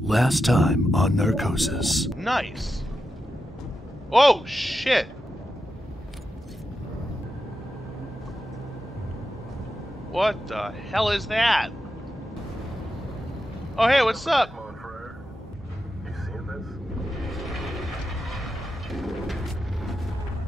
Last time on Narcosis. Nice. Oh, shit. What the hell is that? Oh, hey, what's up?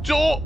Door.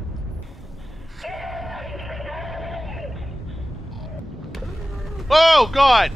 Oh, God.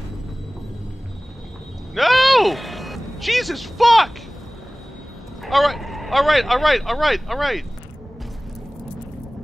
No! Jesus, fuck! Alright, alright, alright, alright, alright.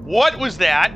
What was that?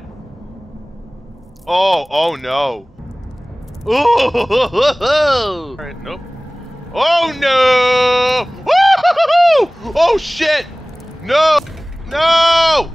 Oh, oh no. Oh, alright, nope. Oh no! Oh shit! No! No!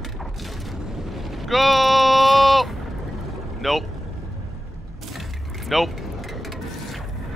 Go! Nope. Nope.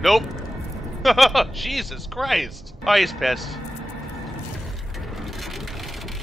Nope. Jesus Christ. Oh, he's pissed.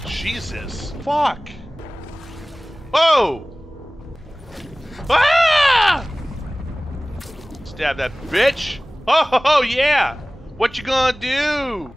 Jesus. Fuck. Oh! Ah! Stab that bitch. Oh, oh, yeah. What you gonna do?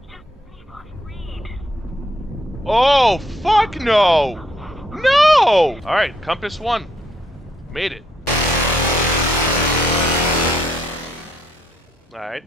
Oh, fuck no. No! All right, compass one. Made it. All right.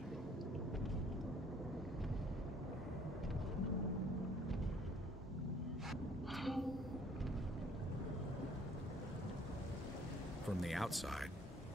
From the outside,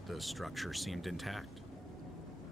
the structure seemed intact.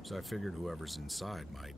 So I figured whoever's inside might.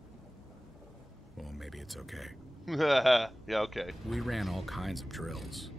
Well, maybe it's okay. yeah, okay. We ran all kinds of drills.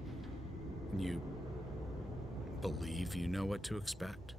And you believe you know what to expect.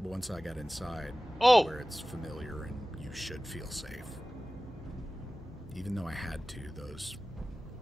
But once I got inside, Oh! where it's familiar and you should feel safe. Even though I had to, those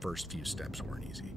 first few steps weren't easy.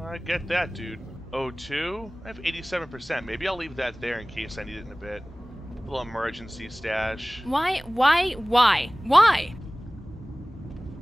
I get that, dude. O2? I have 87%. Maybe I'll leave that there in case I need it in a bit. A little emergency stash. Why? Why? Why? Why?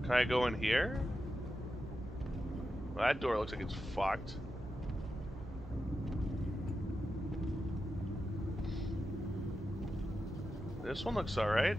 Can I go in here? Well, that door looks like it's fucked. This one looks alright.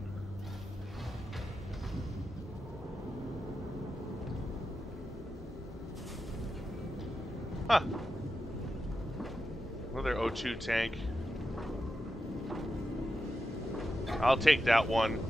Huh. O2 tank. I'll take that one.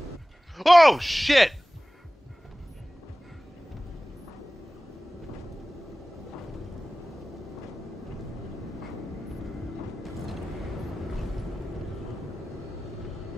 Oh, shit!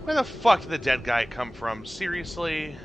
Where the fuck did the dead guy come from? Seriously?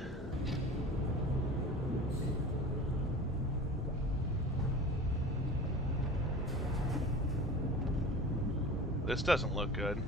This doesn't look good.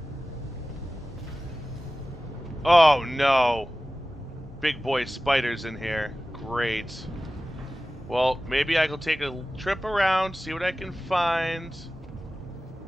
Oh no! Big boy spiders in here. Great. Well, maybe I can take a trip around, see what I can find.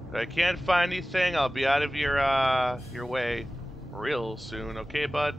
If I can't find anything, I'll be out of your, uh, your way real soon, okay, bud?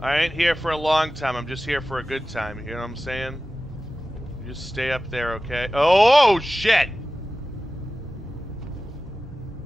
I ain't here for a long time, I'm just here for a good time, you know what I'm saying? Just stay up there, okay? Oh, shit!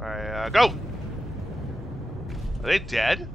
Alright, uh, go! Are they dead?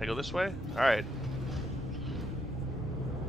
I go this way? Alright.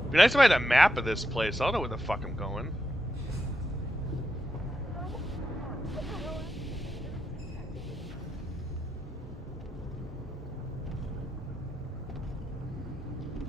Be nice if I had a map of this place. I don't know where the fuck I'm going.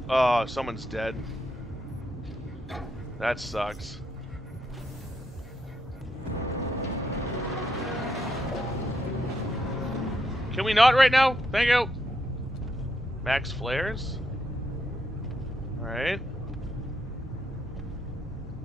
Oh, someone's dead. That sucks. Can we not right now? Thank you. Max flares? Alright.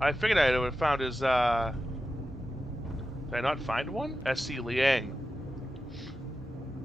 I figured I would have found his, uh... Did I not find one? S.C. Liang.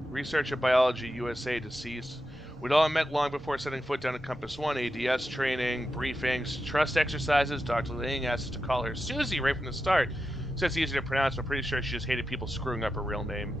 Researcher Biology USA deceased. We'd all met long before setting foot down at Compass One. ADS training, briefings, trust exercises. Dr. Ling asked us to call her Susie right from the start. Said it's easy to pronounce, but I'm pretty sure she just hated people screwing up her real name.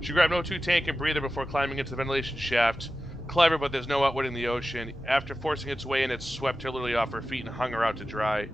She grabbed an O2 tank and breather before climbing into the ventilation shaft. Clever, but there's no outwitting the ocean. After forcing its way in, it swept her literally off her feet and hung her out to dry.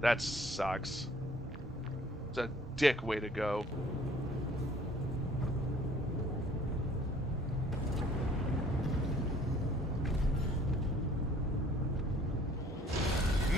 That sucks. It's a dick way to go.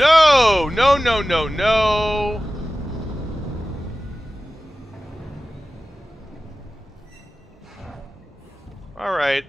No! No, no, no, no! Alright.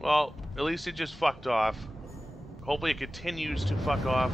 Well, at least it just fucked off. Hopefully it continues to fuck off.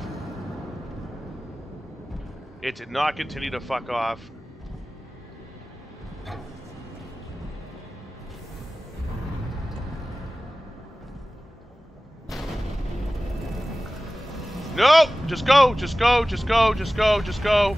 It did not continue to fuck off. Nope! Just go, just go, just go, just go, just go.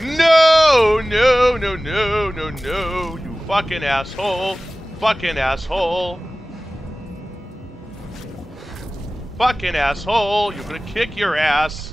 No, no, no, no, no, no, you fucking asshole. Fucking asshole. Fucking asshole, you're gonna kick your ass.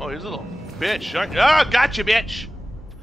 Oh, he's a little bitch. you? Oh, gotcha, bitch.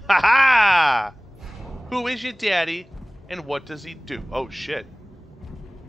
Ha ha! Who is your daddy, and what does he do? Oh, shit.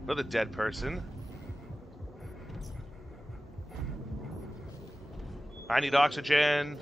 Another dead person. I need oxygen.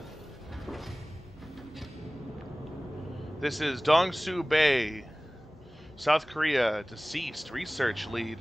This is Dongsu Bay, South Korea, deceased research lead.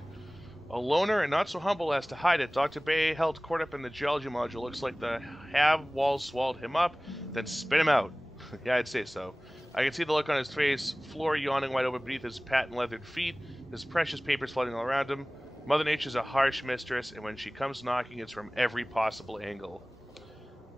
A loner and not so humble as to hide it, Dr. Bay held court up in the geology module. Looks like the hab walls swallowed him up, then spit him out. yeah, I'd say so. I can see the look on his face, floor yawning wide open beneath his patent leathered feet, his precious papers floating all around him. Mother Nature's a harsh mistress, and when she comes knocking, it's from every possible angle.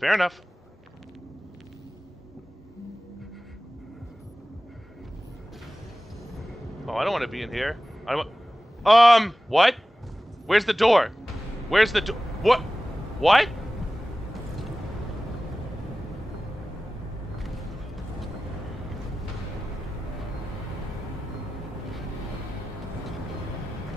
Fair enough. Oh, I don't want to be in here. I don't. Um, what? Where's the door? Where's the door? What? What?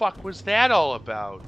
Fuck was that all about?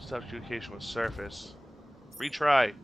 Substitution with surface. Retry.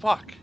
Fuck.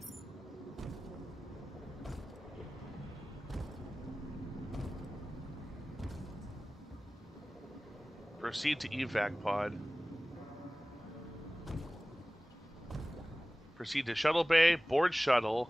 Proceed to evac pod. Proceed to shuttle bay, board shuttle,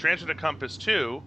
transfer to compass 2,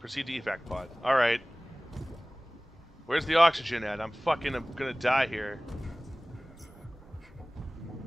proceed to evac pod. Alright. Where's the oxygen at? I'm fucking gonna die here.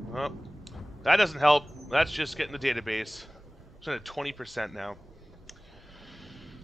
Well, that doesn't help. That's just getting the database. It's at 20% now.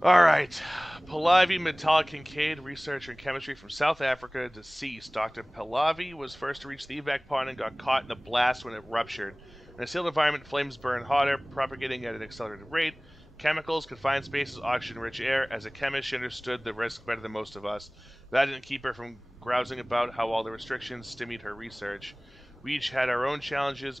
Alright. Pallavi Metallic Kincaid, researcher in chemistry from South Africa, deceased. Dr. Pallavi was first to reach the evac pod and got caught in a blast when it ruptured. In a sealed environment, flames burn hotter, propagating at an accelerated rate. Chemicals, confined spaces, oxygen-rich air. As a chemist, she understood the risk better than most of us. That didn't keep her from grousing about how all the restrictions stymied her research. We each had our own challenges,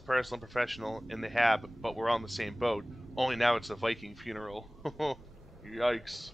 personal and professional, in the HAB, but we're in the same boat. Only now it's a Viking funeral. Yikes.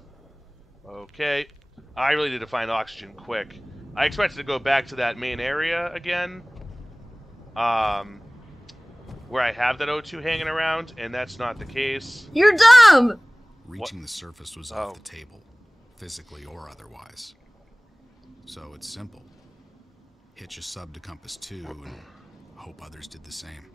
Okay. I really need to find oxygen quick. I expected to go back to that main area again. Um, where I have that O2 hanging around, and that's not the case. You're dumb! Reaching the surface was Oh. off the oh. table, physically or otherwise. So it's simple. Hitch a sub to Compass 2 and hope others did the same.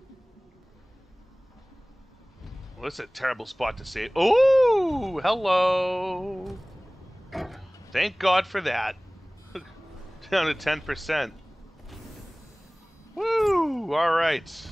Well, that's a terrible spot to say. Ooh, hello. Thank God for that. Down to 10%. Woo, all right. Let's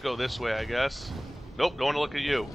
go this way, I guess. Nope, don't want to look at you.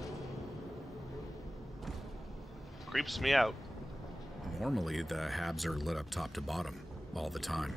Creeps me out. Normally, the habs are lit up top to bottom all the time.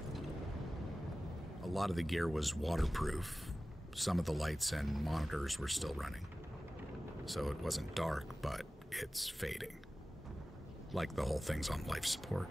A lot of the gear was waterproof. Some of the lights and monitors were still running. So it wasn't dark, but it's fading. Like the whole thing's on life support.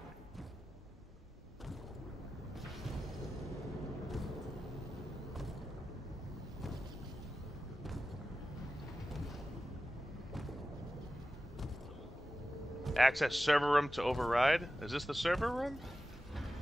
Access server room to override. Is this the server room?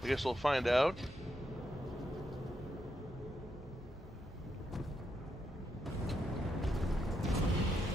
I guess we'll find out.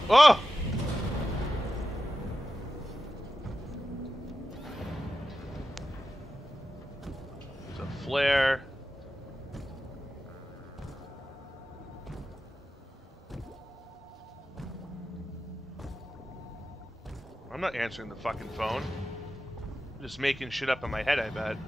Oh! There's a flare. I'm not answering the fucking phone. I'm just making shit up in my head, I bet.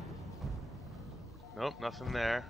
Nope, nothing there.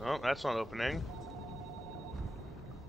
No, that's not opening.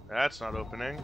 That's not opening.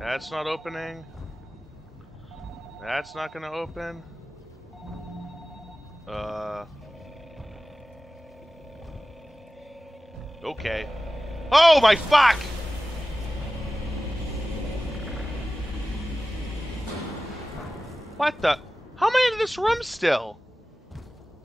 That's not opening. That's not gonna open. Uh. Okay. Oh my fuck! What the? How am I in this room still?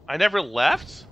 I never left?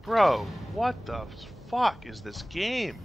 Bro, what the fuck is this game?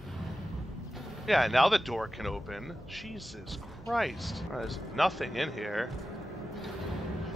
Yeah, now the door can open. Jesus Christ. There's nothing in here.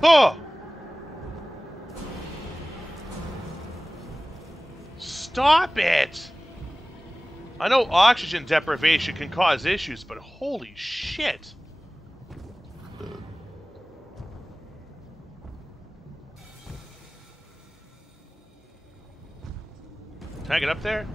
Oh! Stop it! I know oxygen deprivation can cause issues, but holy shit. Can I get up there?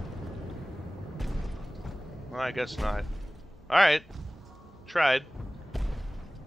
Well, I guess not. Alright. Tried.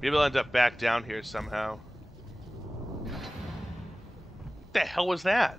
Maybe I'll end up back down here somehow. What the hell was that?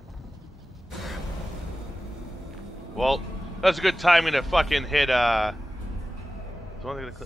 Well, that's a good timing to fucking hit, uh...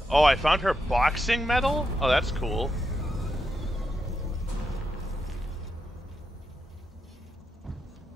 Oh, I found her boxing medal? Oh, that's cool.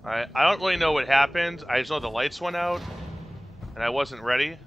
I, I don't really know what happened. I just know the lights went out, and I wasn't ready.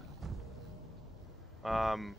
Um,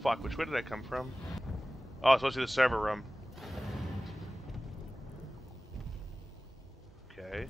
fuck, which way did I come from? Oh, it's supposed to be the server room. Okay.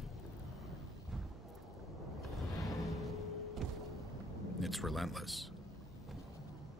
It's relentless.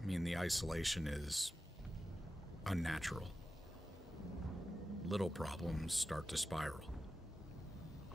I mean, the isolation is unnatural. Little problems start to spiral.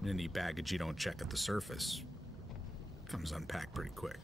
And any baggage you don't check at the surface comes unpacked pretty quick.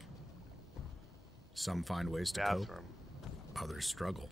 Some find ways to Bathroom. cope, others struggle.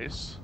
Nice.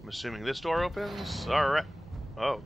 I'm assuming this door opens. Alright. Oh.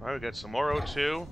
Alright, we got some more O2.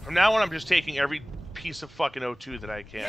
From now on, I'm just taking every piece of fucking O2 that I can.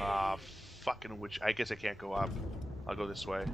Ah, fucking which... I guess I can't go up. I'll go this way.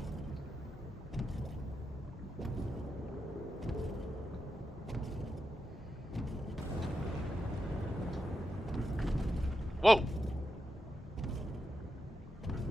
Whoa!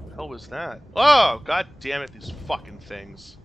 The hell was that? Oh, god damn it, these fucking things.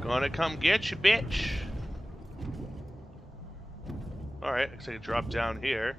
Gonna come get you, bitch. Alright, looks like I drop down here.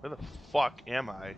Where the fuck am I?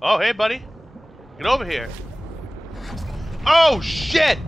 Oh, hey, buddy. Get over here. Oh, shit!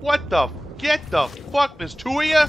What the? Get the fuck? There's two of you?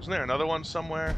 Isn't there another one somewhere?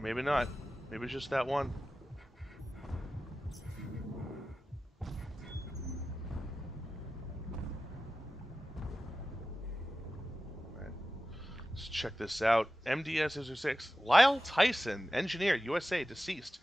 Maybe not. Maybe it's just that one. Check this out. MDS 06. Lyle Tyson, engineer, USA, deceased.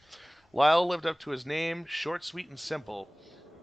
Lyle lived up to his name, short, sweet, and simple.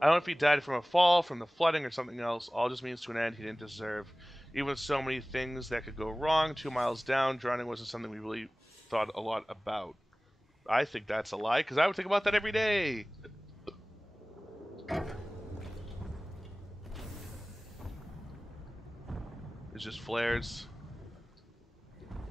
I don't know if he died from a fall, from the flooding, or something else. All just means to an end he didn't deserve. Even so many things that could go wrong, two miles down, drowning wasn't something we really thought a lot about. I think that's a lie, because I would think about that every day. It's just flares.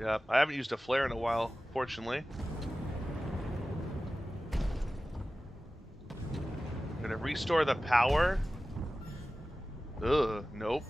Yep, I haven't used a flare in a while, fortunately. I'm Gonna restore the power. Ugh, nope.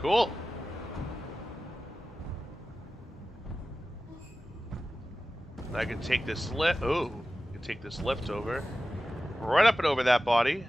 Cool. I can take this lift. Oh, I can take this lift over. Right up and over that body.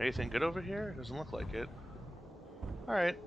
Anything good over here? Doesn't look like it. Alright.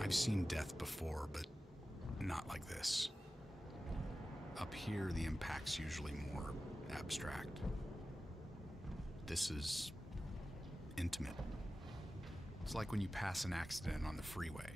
I've seen death before, but not like this. Up here, the impact's usually more abstract. This is intimate. It's like when you pass an accident on the freeway.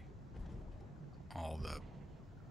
All the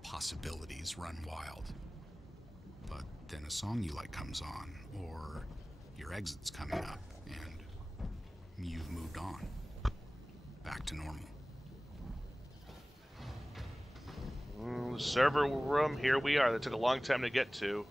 possibilities run wild. But then a song you like comes on, or your exit's coming up, and you've moved on. Back to normal. Server room, here we are. That took a long time to get to.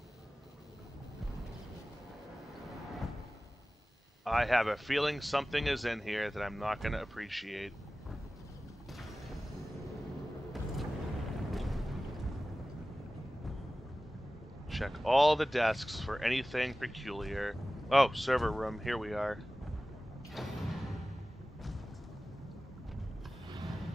I have a feeling something is in here that I'm not going to appreciate. Check all the desks for anything peculiar. Oh, server room, here we are.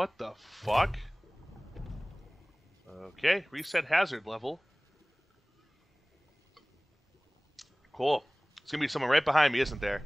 What the fuck? Okay, reset hazard level. Cool. It's gonna be someone right behind me, isn't there?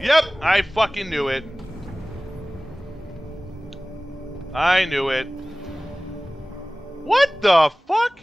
Yep, I fucking knew it. I knew it. What the fuck?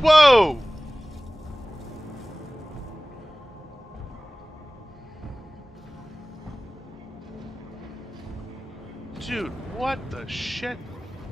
Whoa! What the shit?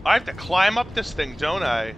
I have to climb up this thing, don't I?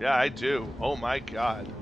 Yeah, I do. Oh my god.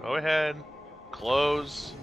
Go ahead. Close.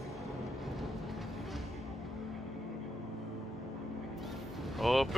Open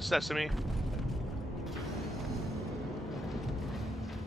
sesame.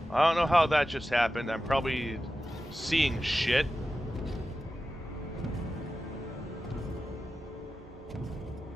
I don't know how that just happened. I'm probably seeing shit.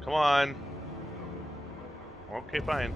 Come on. Okay, fine.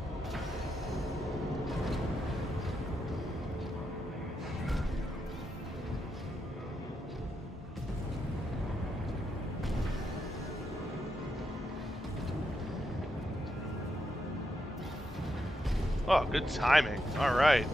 Oh, good timing. All right.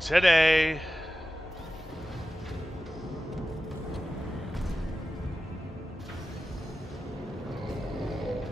Today.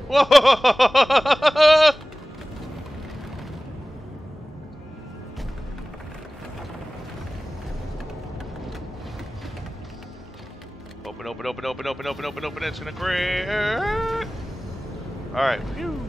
Whoa! it's gonna crit. All right. Phew.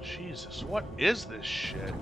Jesus, what is this shit?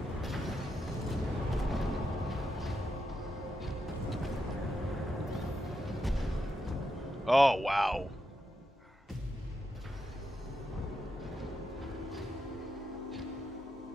Oh, wow.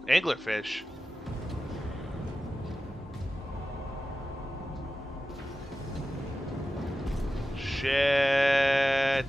Anglerfish. Shit.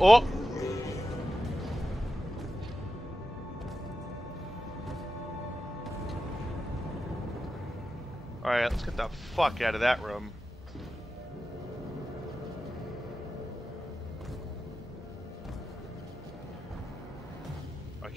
Oh! Alright, let's get the fuck out of that room.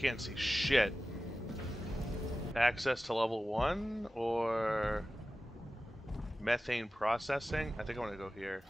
Can't see shit. Access to level 1 or methane processing? I think I want to go here.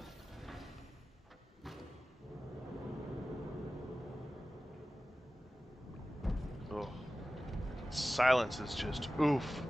Oh. Silence is just oof.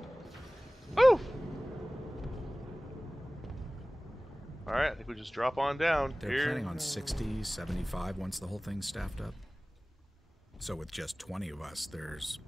Oof! Alright, I think we just drop on down. They're Here. planning on 60, 75 once the whole thing's staffed up. So with just 20 of us, there's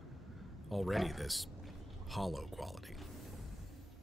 already this hollow quality.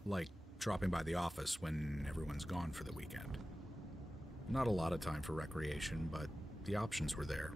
Like dropping by the office when everyone's gone for the weekend. Not a lot of time for recreation, but the options were there.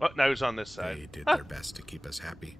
Oh, now he's on this side? They did Ah. their best to keep us happy.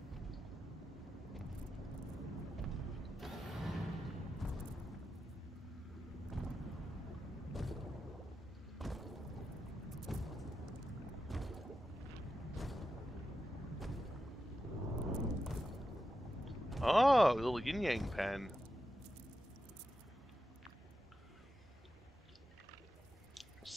Oh, little yin yang pen.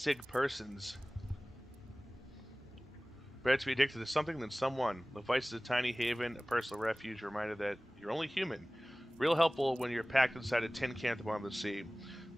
Sig Pearson's. Better to be addicted to something than someone. The vice is a tiny haven, a personal refuge, a reminder that you're only human. Real helpful when you're packed inside a tin can at the bottom of the sea.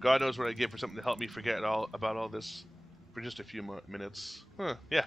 God knows what I'd give for something to help me forget all about all this for just a few minutes. Huh, yeah.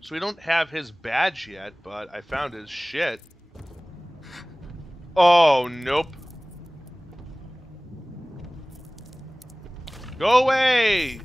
So we don't have his badge yet, but I found his shit. Oh, nope. Go away!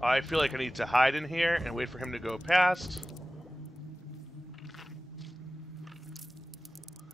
I feel like I need to hide in here and wait for him to go past.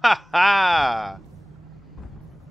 Ha ha!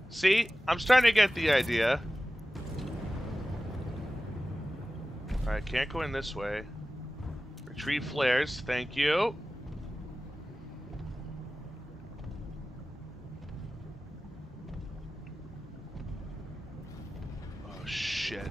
See? I'm starting to get the idea. Alright, can't go in this way. Retrieve flares, thank you. Oh shit.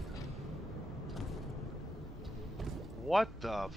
What the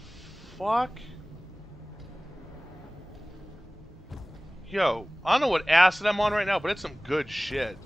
fuck? Yo, I don't know what acid I'm on right now, but it's some good shit.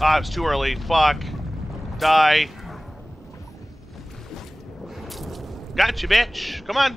Ah, it's too early. Fuck. Die. Gotcha, bitch. Come on.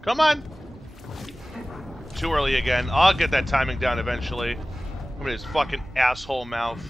Come on. Too early again. I'll get that timing down eventually. Look at his fucking asshole mouth.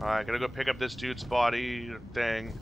Alright, gotta go pick up this dude's body thing.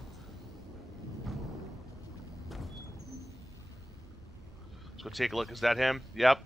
Let's go take a look. Is that him? Yep.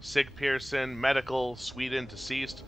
Sig Pearson, medical, Sweden, deceased.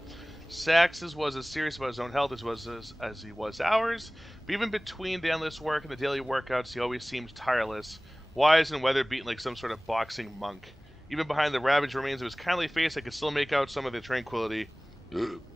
Sax's was as serious about his own health as was as, as he was ours. But even between the endless work and the daily workouts, he always seemed tireless, wise and weather beaten like some sort of boxing monk. Even behind the ravaged remains of his kindly face, I could still make out some of the tranquility.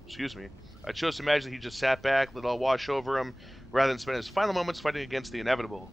Excuse me. I chose to imagine he just sat back, let it all wash over him, rather than spend his final moments fighting against the inevitable.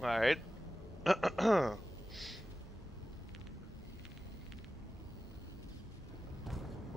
Alright. Well,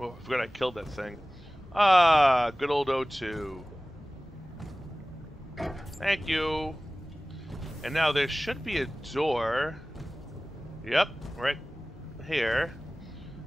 I forgot I killed that thing. Ah, good old O2. Thank you. And now there should be a door. Yep, right here.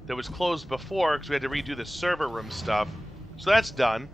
That was closed before because we had to redo the server room stuff. So that's done.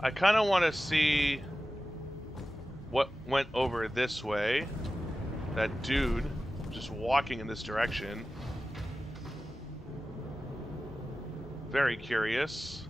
I kind of want to see what went over this way. That dude just walking in this direction. Very curious.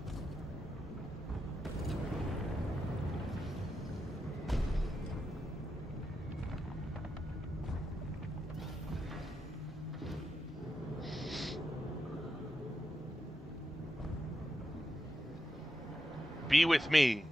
Be with me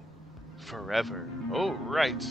forever. Oh, right.